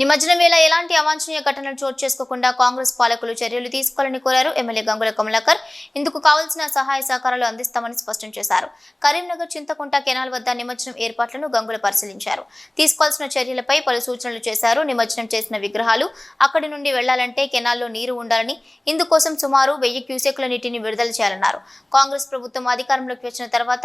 నిమజ్జనం వేళ ఎలాంటి అవాంఛనీయ ఘటనలు చోటు చేసుకోకుండా కాంగ్రెస్ పాలకులు చర్యలు తీసుకోవాలని కోరారు ఎమ్మెల్యే గంగుల కమలాకర్. ఇందుకు కావాల్సిన సహాయ సహకారాలు అందిస్తామని స్పష్టం చేశారు. కరీంనగర్ చింతకుంట కెనాల్ వద్ద నిమజ్జనం ఏర్పాట్లను గంగుల పరిశీలించారు. తీసుకోవాల్సిన చర్యలపై పలు సూచనలు చేశారు. నిమజ్జనం చేసిన విగ్రహాలు అక్కడి నుండి వెళ్ళాలంటే కెనాల్లో నీరు ఉండాలని ఇందుకోసం సుమారు వెయ్యి క్యూసెక్ల నీటిని విడుదల చేయాలన్నారు. కాంగ్రెస్ ప్రభుత్వం అధికారంలోకి వచ్చిన తర్వాత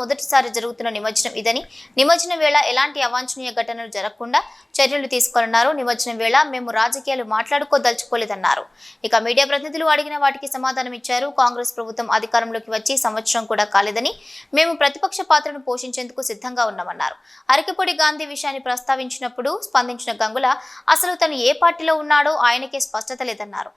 మొదటిసారి జరుగుతున్న నిమజ్జనం ఇదని నిమజ్జనం వేళ ఎలాంటి అవాంఛనీయ ఘటనలు జరగకుండా చర్యలు తీసుకోవాలన్నారు. వచ్చిన వేళ మేము రాజకీయాలు మాట్లాడుకోదలుచుకోలేదన్నారు. ఇక మీడియా ప్రతినిధులు అడిగిన వాటికి సమాధానం ఇచ్చారు. కాంగ్రెస్ ప్రభుత్వం అధికారంలోకి వచ్చి సంవత్సరం కూడా కాలేదని మేము ప్రతిపక్ష పాత్రను పోషించేందుకు సిద్ధంగా ఉన్నామన్నారు. అరకిపొడి గాంధీ విషయాన్ని ప్రస్తావించినప్పుడు స్పందించిన గంగుల అసలు తను ఏ పార్టీలో ఉన్నాడో ఆయనకే స్పష్టత లేదన్నారు.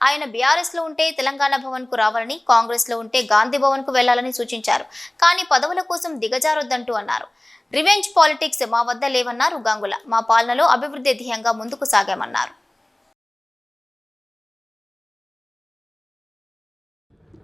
ఆయన బీఆర్ఎస్లో ఉంటే తెలంగాణ భవన్కు రావాలని కాంగ్రెస్లో ఉంటే గాంధీ భవన్కు వెళ్ళాలని సూచించారు. కానీ పదవుల కోసం దిగజారొద్దంటూ అన్నారు. రివెంజ్ పాలిటిక్స్ మా వద్ద లేవన్నారు గంగుల. మా పాలనలో అభివృద్ధి ధ్యేయంగా ముందుకు సాగామన్నారు.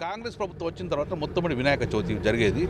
కాంగ్రెస్ ప్రభుత్వం వచ్చిన తర్వాత మొత్తమడి వినాయక చవితి జరిగేది.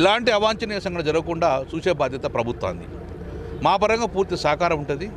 ఎలాంటి అవాంఛనీయ సంఘటన జరగకుండా చూసే బాధ్యత ప్రభుత్వాన్ని మా పరంగా పూర్తి సహకారం ఉంటుంది.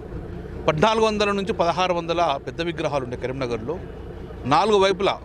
పద్నాలుగు వందల నుంచి పదహారు వందల పెద్ద విగ్రహాలు ఉండే కరీంనగర్లో నాలుగు వైపులా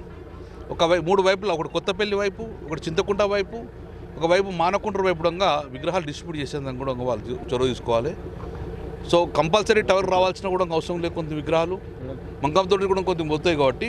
ఒక వై మూడు వైపులా ఒకటి కొత్తపల్లి వైపు ఒకటి చింతకుంట వైపు ఒకవైపు మానకుంట్ర వైపు విగ్రహాలు డిస్ట్రిబ్యూట్ చేసేందుకు కూడా వాళ్ళు చొరవ తీసుకోవాలి. సో కంపల్సరీ టవర్ రావాల్సిన కూడా అవసరం లేదు కొంత విగ్రహాలు. మంకంతో కూడా కొంచెం పోతాయి కాబట్టి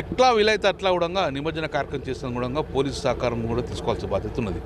ఎట్లా వీలైతే అట్లా కూడా నిమజ్జన కార్యక్రమం చేసిన కూడా పోలీసు సహకారం కూడా తీసుకోవాల్సిన బాధ్యత ఉన్నది.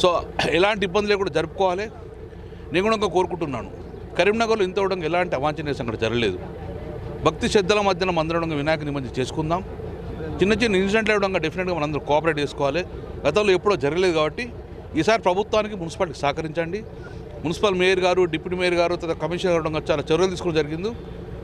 సో ఎలాంటి ఇబ్బందులు కూడా జరుపుకోవాలి. నేను కూడా ఇంకా కోరుకుంటున్నాను. కరీంనగర్లో ఇంత కూడా ఎలాంటి అవాంఛనీయ సంఘటన జరగలేదు. భక్తి శ్రద్ధల మధ్యన మందరం వినాయక నిమజ్జనం చేసుకుందాం. చిన్న చిన్న ఇన్సిడెంట్లు కూడా డెఫినెట్గా మనందరూ కోఆపరేట్ చేసుకోవాలి. గతంలో ఎప్పుడో జరగలేదు కాబట్టి ఈసారి ప్రభుత్వానికి మున్సిపాలిటీకి సహకరించండి. మున్సిపల్ మేయర్ గారు డిప్యూటీ మేయర్ గారు తర్వాత కమిషనర్ గారు చాలా చర్యలు తీసుకోవడం జరిగింది.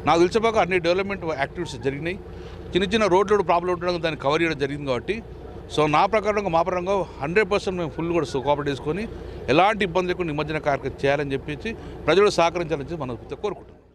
నాకు తెలిసిపోక అన్ని డెవలప్మెంట్ యాక్టివిటీస్ జరిగినాయి. చిన్న చిన్న రోడ్లు ప్రాబ్లం ఉండడం దాన్ని కవర్ చేయడం జరిగింది కాబట్టి. సో నా ప్రకారంగా మా పరంగా హండ్రెడ్ పర్సెంట్ మేము ఫుల్ కూడా కోఆపరేట్ చేసుకొని ఎలాంటి ఇబ్బంది లేకుండా నిమజ్జన కార్యక్రమం చేయాలని చెప్పేసి ప్రజలు సహకరించాలని చెప్పి మనం కోరుకుంటాం